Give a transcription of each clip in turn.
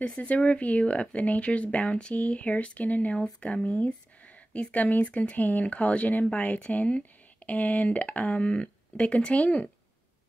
This is a review of the Nature's Bounty Hair, Skin, and Nails Gummies. These gummies contain collagen and biotin, and um, they contain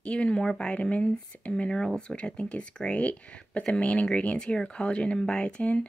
even more vitamins and minerals, which I think is great. But the main ingredients here are collagen and biotin.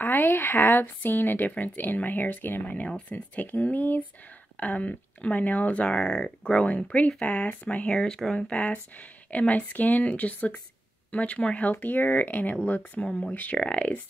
I have seen a difference in my hair, skin, and my nails since taking these. Um, my nails are growing pretty fast, my hair is growing fast, and my skin just looks much more healthier and it looks more moisturized.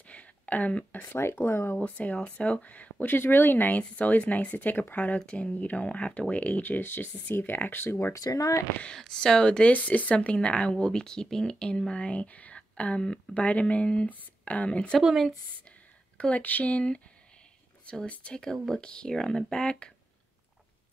Um, a slight glow, I will say also, which is really nice. It's always nice to take a product and you don't have to wait ages just to see if it actually works or not. So this is something that I will be keeping in my um, vitamins um, and supplements collection. So let's take a look here on the back.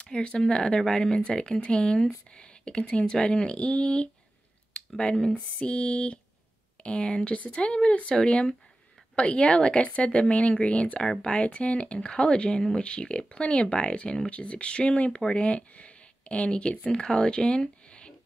Here's some of the other vitamins that it contains. It contains vitamin E, vitamin C, and just a tiny bit of sodium. But yeah, like I said, the main ingredients are biotin and collagen, which you get plenty of biotin, which is extremely important. And you get some collagen.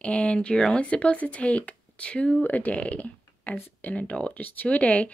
And you're only supposed to take two a day as an adult, just two a day.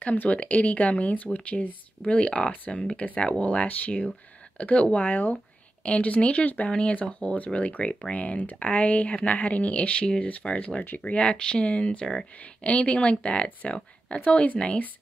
Comes with 80 gummies, which is really awesome because that will last you a good while. And just Nature's Bounty as a whole is a really great brand. I have not had any issues as far as allergic reactions or anything like that. So that's always nice.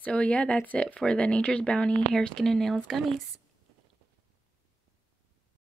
So yeah, that's it for the Nature's Bounty Hair, Skin, and Nails Gummies.